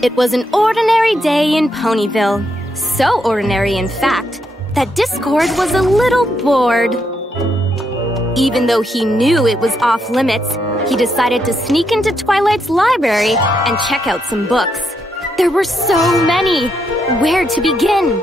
It was an ordinary day in Ponyville. So ordinary, in fact, that Discord was a little bored. Even though he knew it was off limits, he decided to sneak into Twilight's library and check out some books. There were so many! Where to begin?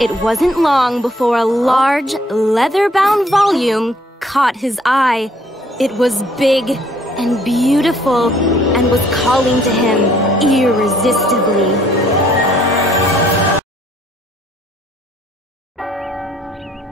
It wasn't long before a large, leather-bound volume caught his eye. It was big and beautiful and was calling to him irresistibly.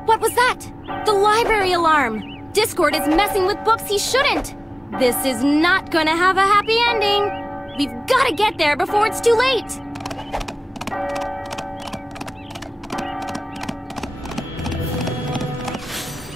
What was that? The library alarm! Discord is messing with books he shouldn't! This is not gonna have a happy ending! We've gotta get there before it's too late!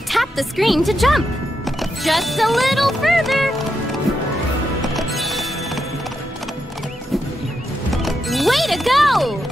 Tap the screen to jump! Just a little further! To go!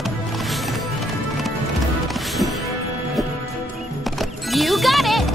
You got it!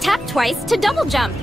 Tap twice to double jump.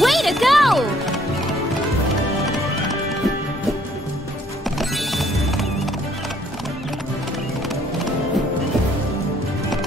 Way to go!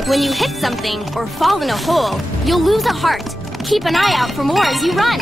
When you hit something or fall in a hole, you'll lose a heart. Keep an eye out for more as you run.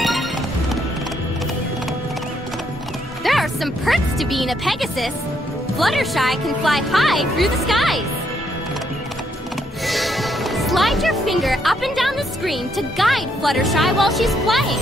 There are some perks to being a Pegasus. Fluttershy can fly high through the skies. Slide your finger up and down the screen to guide Fluttershy while she's flying.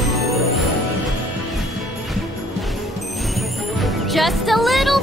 Just a little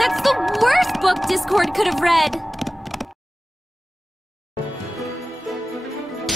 That's the worst book Discord could have read!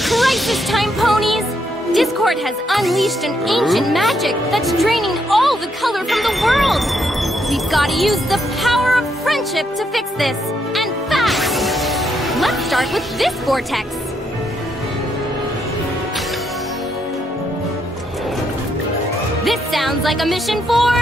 Crisis time, ponies! Discord has unleashed an ancient magic that's draining all the color from the world! We've gotta use the power of friendship to fix this, and fast! Let's start with this vortex! This sounds like a mission for...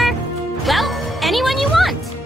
Well, anyone you want!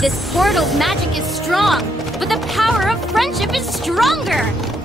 This portal's magic is strong, but the power of friendship is stronger!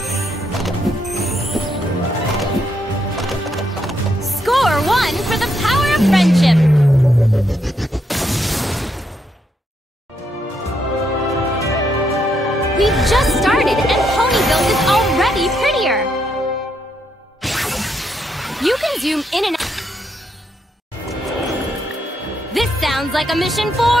Like a mission for...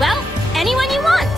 Well, anyone you want.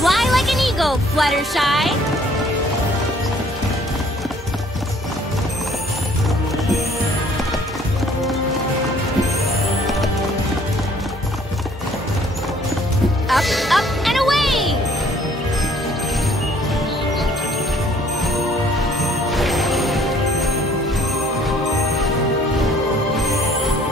Fly like an eagle, Fluttershy. Up, up,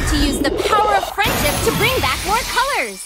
need to use the power of friendship to bring back more colors!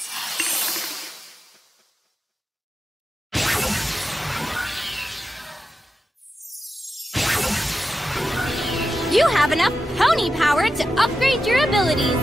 You have enough pony power to upgrade your abilities!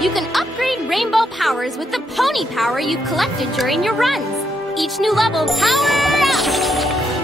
You can upgrade rainbow powers with the pony power you've collected during your runs. Each new level, power up!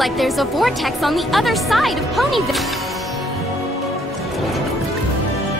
Like there's a vortex on the other side of Ponyville.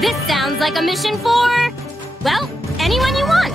This sounds like a mission for... Well, anyone you want.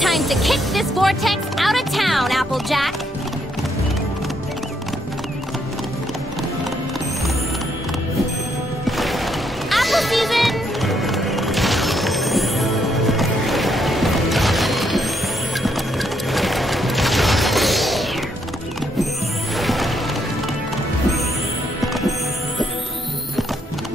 Time to kick this vortex out of town, Applejack.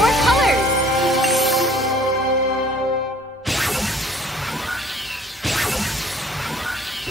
More colors!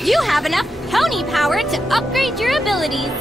You have enough pony power to upgrade your abilities!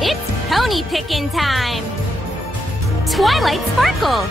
It's pony picking time! Twilight Sparkle!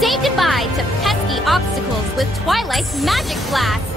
Say goodbye to pesky obstacles with Twilight's Magic Blast!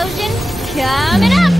Explosion coming up!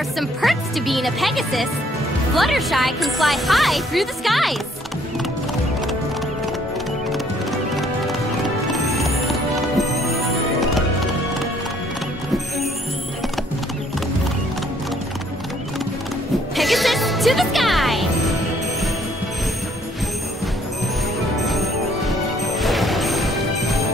Are some perks to being a Pegasus. Fluttershy can fly high through the skies.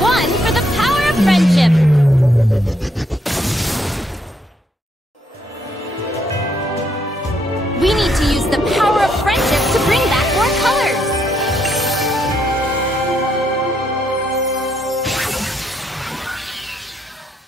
One for the power of friendship. We need to use the power of friendship to bring back more colors.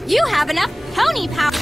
You have enough pony power.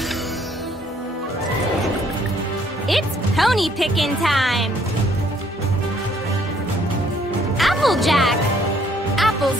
It's pony picking time. Applejack.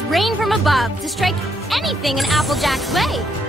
Rain from above to strike anything in Applejack's way.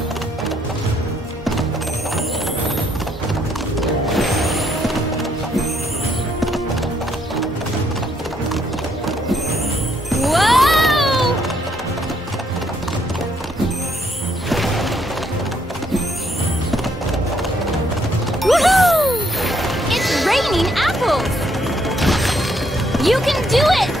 Do it!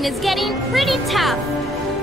Is getting pretty tough.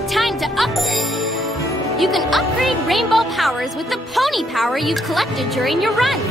Time to up. You can upgrade rainbow powers with the pony power you've collected during your runs.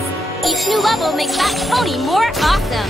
Each new level makes that pony more awesome.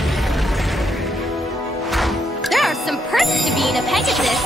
There are some perks to being a Pegasus.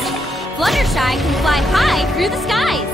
Fluttershy can fly high through the skies.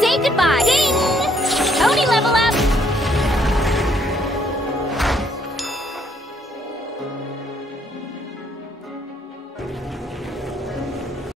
Say goodbye. Ding! Pony level up!